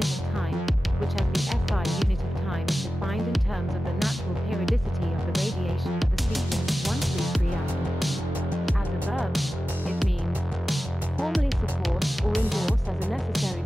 unit of time, which as the SI unit of time is defined in terms of the natural periodicity of the radiation of the sequence 1 through 3 hours. As it means formally support or endorse as a necessary